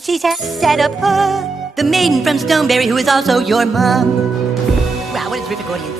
She's set up her, the maiden from Stoneberry, who is also your mom. Wow, what a terrific audience.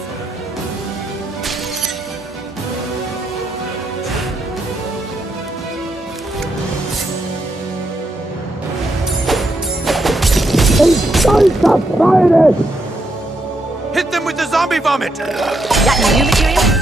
Hit them with the zombie vomit! Got new material?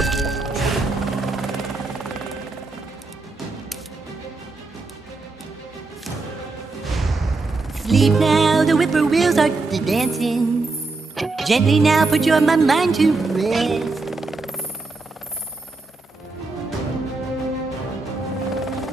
Sleep now, the whippoorwills are dancing. Gently now, put your my mind to rest.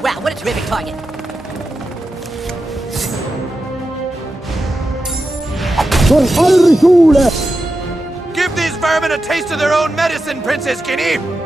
Wow, what a terrific target. Give these vermin a taste of their own medicine, Princess Kenny!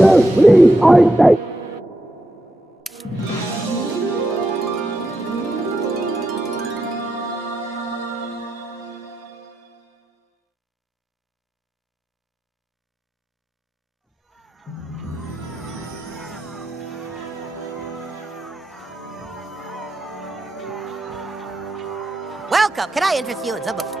Welcome. Can I interest you in some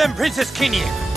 them, Princess Kenny!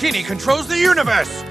Kenny controls the universe!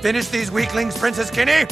Finish these weaklings, Princess Kenny!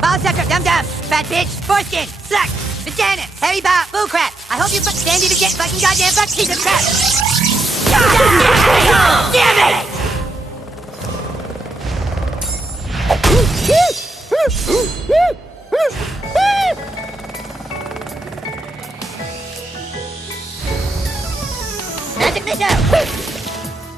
Ball sucker, dum dum, fat bitch, foreskin, suck, vagina, hairy ball, bull crap. I hope you fuck Sandy to get fucking goddamn fuck piece of crap. Damn it! Magic missile!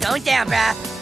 Going down, bruh.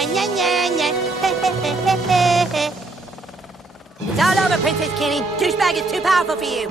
it's all over, Princess Kenny. Douchebag is too powerful for you.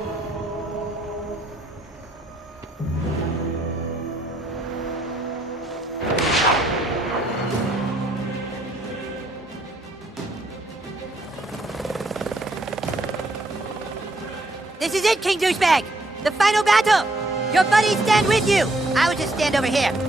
This is it, King Douchebag! The final battle! Your buddies stand with you! I will just stand over here.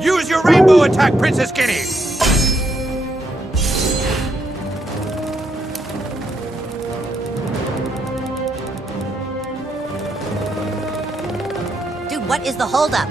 Use your rainbow attack, Princess Kenny! Dude, what is the holdup?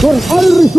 Från aldrig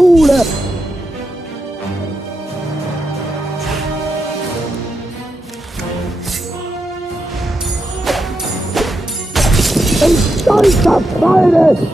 stolta Freunde!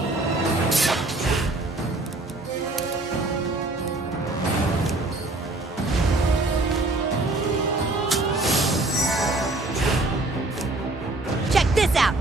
Check this out!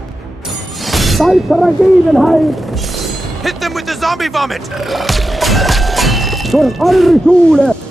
Weitere Gegenheit! Hit them with the zombie vomit! Från aldrig solen!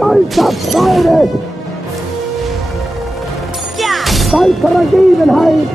stolz Freude! Ja! Stolz Vergebenheit!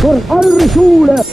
Für eure Schule!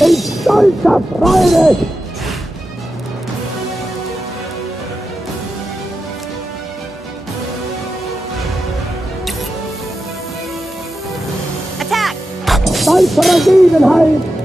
In stolzer Freude! Attack! Stolz Vergebenheit!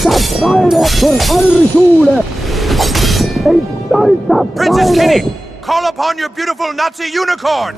Stolta Freunde! Från aldrig solen! En stolta Princess! Kenny! Call upon your beautiful Nazi unicorn!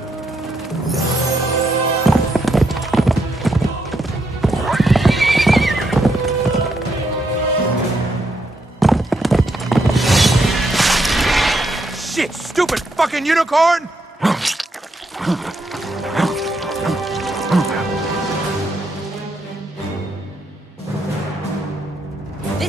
Shit, stupid fucking unicorn!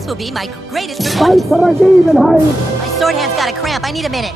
This will be my greatest performance. Weitere Gegenheit! My sword hand's got a cramp. I need a minute.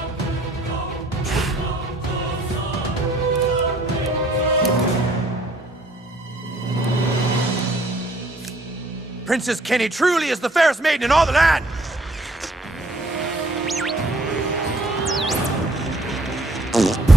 Princess Kenny truly is the fairest maiden in all the land!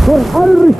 Från aldrig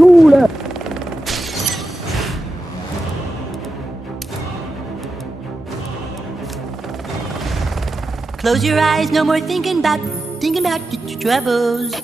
Close your eyes, no more thinking about thinking about your troubles.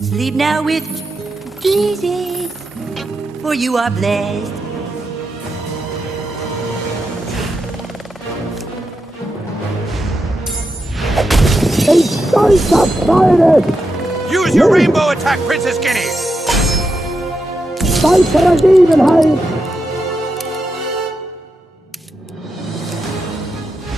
Sleep now with Jesus, for you are blessed. Ich stolzer Freude, Use your rainbow attack, Princess Kenny! bei Vergebenheit,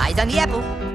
Eyes on the apple.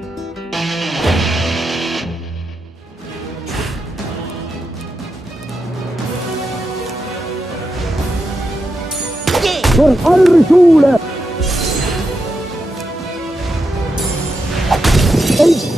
Yeah. durch eure Schule.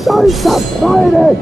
Stolzer Freude,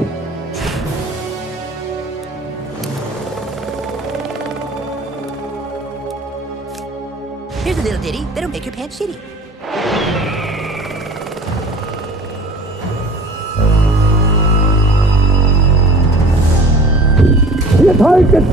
Here's a little ditty that'll make your pants shitty.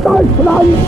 Deutschland.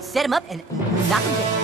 Set him up and knock him down.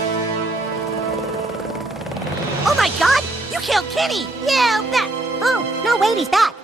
Oh my god! You killed Kenny! Yeah, that. Oh, no, wait, he's back.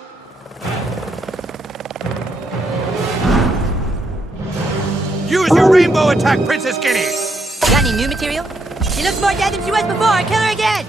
Use your rainbow attack, Princess Kenny! Got any new material? She looks more dead than she was before. Kill her again!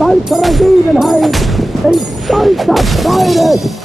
bei Vergebenheit, in stolzer Freude. Yeah!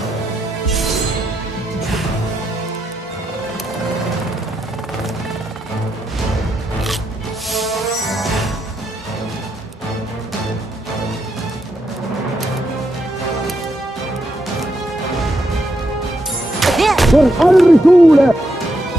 Eure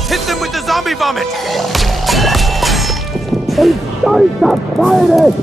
Hit them with the zombie vomit! in stolzer Freude.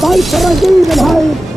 Bei Vergebenheit, durch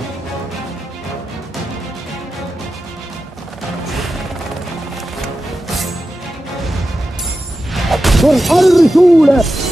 eure Schule, Sh-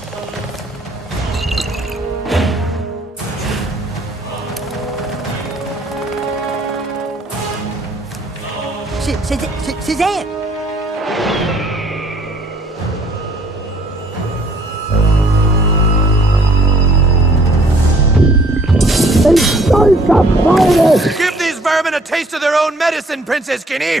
in. Give these vermin a taste of their own medicine, Princess Kenny!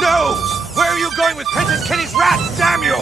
No! Where are you going with Princess Kenny's rats, damn you!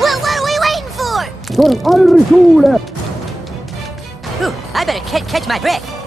Well, what are we waiting for? Durch eure Schule, Ooh, I better ca- catch my breath.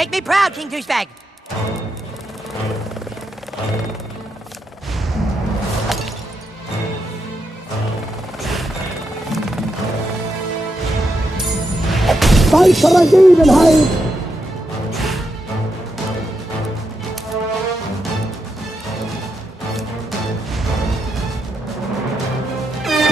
Make me proud, King Douchebag! bei Vergebenheit,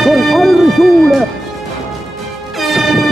durch eure Schule,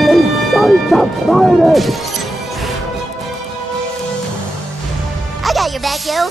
in stolzer Freude. Got your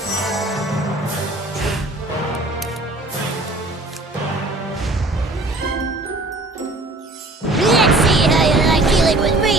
back, yo. Let's see how you like dealing with me.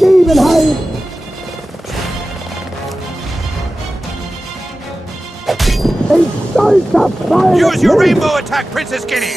Vergebenheit, Use your rainbow attack, Princess Kenny!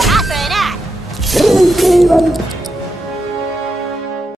After that, Hingeben,